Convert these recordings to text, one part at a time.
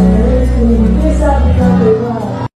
よろしくお願いします。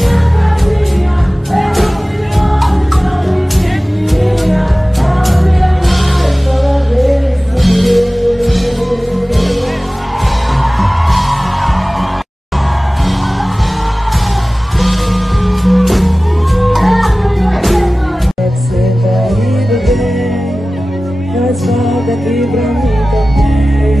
pra mim também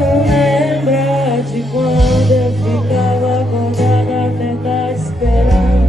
Eu lembro de quando eu ficava acordada até tá esperar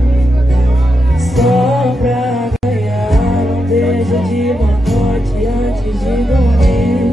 Só pra ganhar um beijo de boa noite antes de dormir.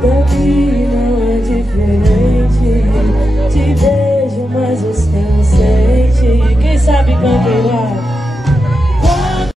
Daqui não é diferente.